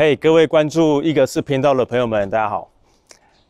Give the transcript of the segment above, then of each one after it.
嘿，各位关注一个视频道的朋友们，大家好。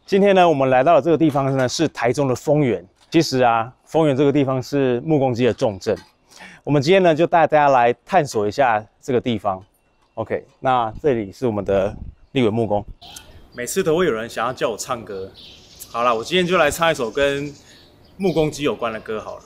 今天呢，我们来到的这个地方呢，是台中的丰原。其实啊，丰原这个地方是木工机的重镇。我们今天呢，就带大家来探索一下这个地方。OK，那这里是我们的立伟木工。每次都会有人想要叫我唱歌，好了，我今天就来唱一首跟木工机有关的歌好了。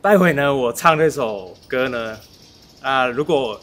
待会呢，我唱这首歌呢，啊，如果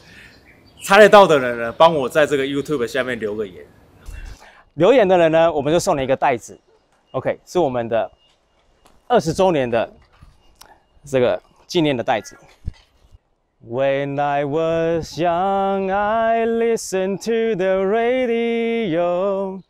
猜得到的人呢，帮我在这个 YouTube 下面留个言。留言的人呢，我们就送你一个袋子。OK，是我们的二十周年的这个纪念的袋子。When I was young, I listened to the radio,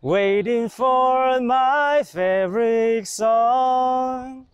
waiting for my favorite song.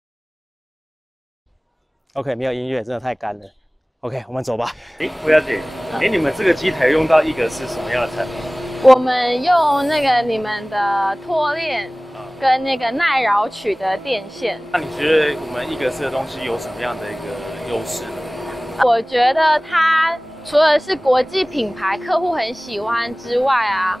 OK，没有音乐，真的太干了。OK，我们走吧。哎，吴小姐，哎，你们这个机台用到一个是什么样的产品？我们用那个你们的拖链跟那个耐扰取的电线。那你觉得我们一格式的东西有什么样的一个优势呢？我觉得它除了是国际品牌，客户很喜欢之外啊，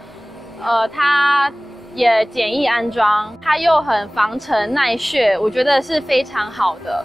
呃，它也简易安装，它又很防尘耐血，我觉得是非常好的。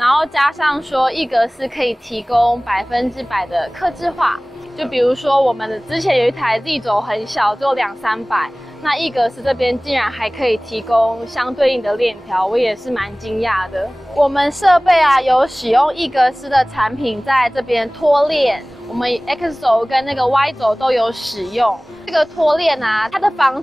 然后加上说，一格斯可以提供百分之百的克制化，就比如说我们的之前有一台 Z 轴很小，只有两三百，那一格斯这边竟然还可以提供相对应的链条，我也是蛮惊讶的。我们设备啊有使用一格斯的产品在这边拖链，我们 X 轴跟那个 Y 轴都有使用。这个拖链啊，它的防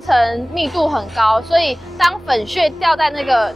尘密度很高，所以当粉屑掉在那个。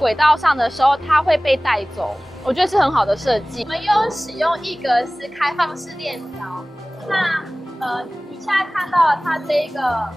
轨道上的时候，它会被带走，我觉得是很好的设计。我们又使用一格式开放式链条，那呃，你现在看到它这个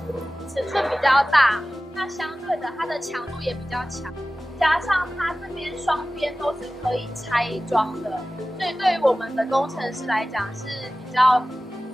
尺寸比较大，那相对的它的强度也比较强，加上它这边双边都是可以拆装的，所以对于我们的工程师来讲是比较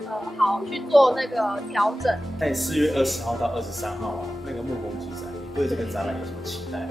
呃好去做那个调整。在四月二十号到二十三号啊，那个木工机展。对这个展览有什么期待？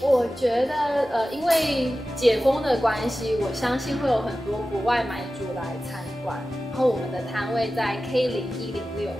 我觉得，呃，因为解封的关系，我相信会有很多国外买主来参观。然后我们的摊位在 K 零一零六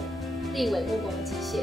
立伟木工机械，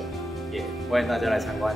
也欢迎大家来参观。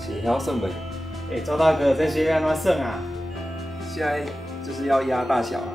写条剩没？哎，周大哥，这些要怎么剩啊？现在。就是要压大小啊，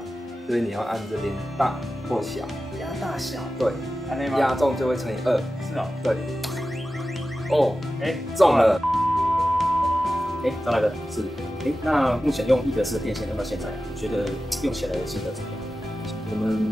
所以你要按这边大或小。压大小。对。压重就会乘以二。是哦。对。哦，哎，中了。哎，张大哥。是。哎，那目前用一格式的电线用到现在，你觉得用起来的心得怎么样？我们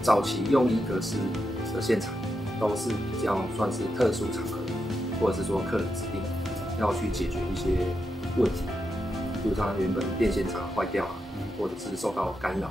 早期用一格式的现场，都是比较算是特殊场合，或者是说客人指定要去解决一些问题，比如说原本电线插坏掉啊。或者是受到干扰，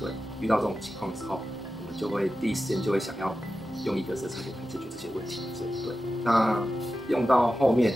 对，遇到这种情况之后，我们就会第一时间就会想要用一个色产品来解决这些问题，对。那用到后面，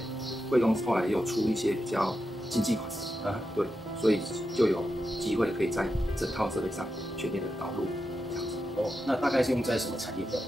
贵公司后来也有出一些比较经济款式，啊，对，所以就有机会可以在整套设备上全面的导入这样子。哦，那大概是用在什么产业的？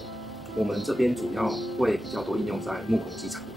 我们这边主要会比较多应用在木工机产业，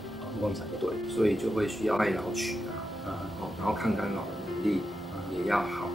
对，所以就会需要耐老取啊，然后抗干扰的能力也要好。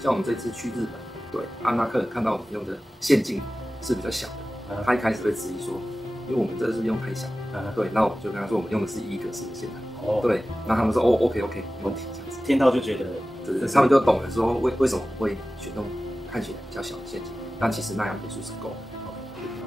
像我们这次去日本，对，安纳克看到我们用的线径是比较小的，他一开始会质疑说，因为我们这是用太小，对，那我们就跟他说我们用的是一格式的线哦，对，那他们说哦，OK OK，没问题，这样子，听到就觉得，对，他们就懂了，说为为什么会选用看起来比较小的线径，但其实那样点数是够的。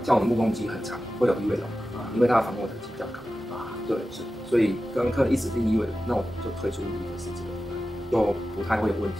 像我们木工机很长，会有异味的，啊，因为它的防火等级比较高，啊，对，是，所以跟客人一直定义为，那我们就推出一个是这个，就不太会有问题。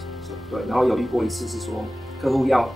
对，然后有遇过一次是说，客户要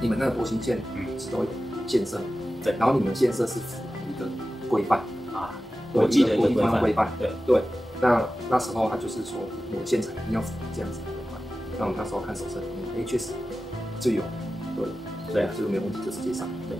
你们那个波形线是都有建设，对，然后你们建设是符合一个规范啊，国际的规范规范，对对。那那时候他就是说，你的线材一定要符合这样子的规范。那我们那时候看手册里面，哎，确实就有，对对，这个没有问题，就直接上，对。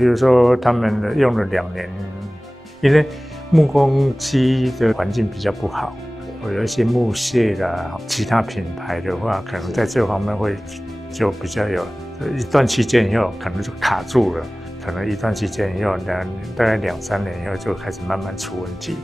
比如说，他们用了两年，因为木工机的环境比较不好，有一些木屑啦，其他品牌的话，可能在这方面会就比较有一段期间以后，可能就卡住了，可能一段期间以后，两大概两三年以后就开始慢慢出问题。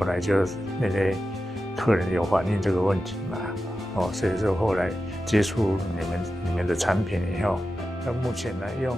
后来就那些客人有反映这个问题嘛，哦，所以说后来接触你们你们的产品以后，到目前呢用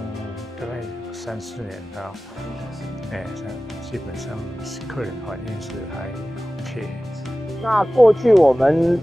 大概三四年到，哎，基本上客人反应是还 OK。那过去我们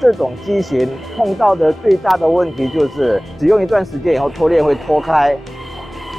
这种机型碰到的最大的问题就是使用一段时间以后脱链会脱开，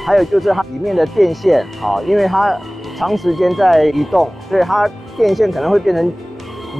还有就是它里面的电线，好，因为它长时间在移动，所以它电线可能会变成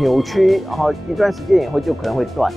扭曲，然后一段时间以后就可能会断。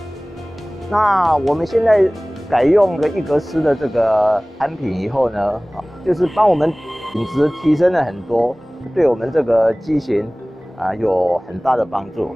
那我们现在改用个一格斯的这个产品以后呢，啊，就是帮我们品质提升了很多，对我们这个机型啊有很大的帮助。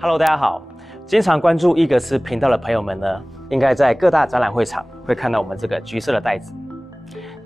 Hello，大家好。经常关注伊格斯频道的朋友们呢，应该在各大展览会场会看到我们这个橘色的袋子。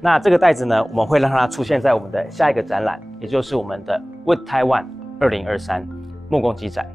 那这个袋子呢，我们会让它出现在我们的下一个展览，也就是我们的 Wood Taiwan 二零二三木工机展。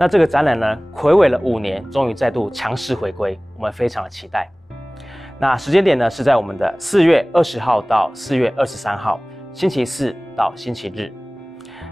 那这个展览呢，暌违了五年，终于再度强势回归，我们非常的期待。那时间点呢，是在我们的四月二十号到四月二十三号，星期四到星期日。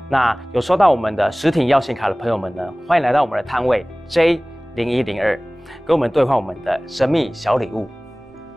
那有收到我们的实体邀请卡的朋友们呢，欢迎来到我们的摊位 J 零一零二，跟我们兑换我们的神秘小礼物。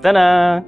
噔噔，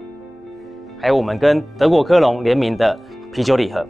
还有我们跟德国科隆联名的啤酒礼盒。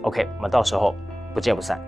OK，我们到时候不见不散。